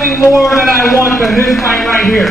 nothing more that I want than this fight right here.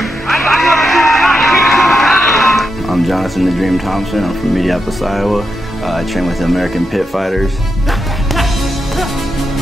I'm Jonathon the Dream Thomson. I'm from Minneapolis, Iowa. Uh, I train with the American Pit Fighters.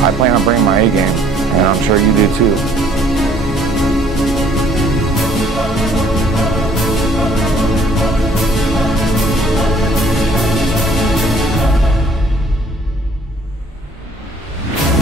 I plan on bringing my A game, and I'm sure you do too.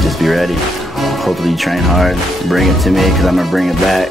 Just be ready. Hopefully you train hard. Bring it to me because I'm going to bring it back.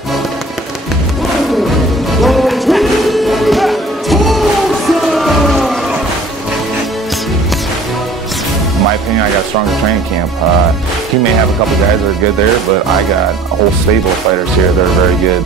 In my opinion, I got stronger training camp. Uh, he may have a couple guys that are good there, but I got a whole stable of fighters here that are very good.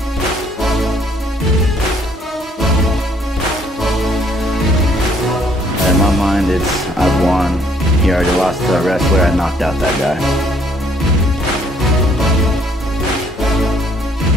In my mind, it's I've won. He already lost to a wrestler. I knocked out that guy.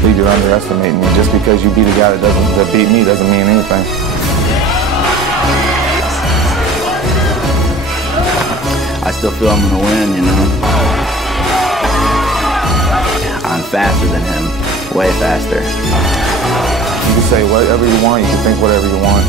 Lee, you're underestimating me. Just because you beat a guy that doesn't that beat me doesn't mean anything. I still feel I'm to win, you know. I'm faster than him. Way faster. You can say whatever you want. You can think whatever you want.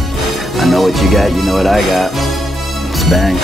I know what you got. You know what I got. It's bang.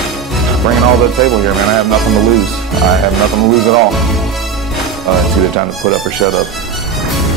Bringing all to the table here, man. I have nothing to lose. I have nothing to lose at all. Uh, it's either time to put up or shut up. Bye.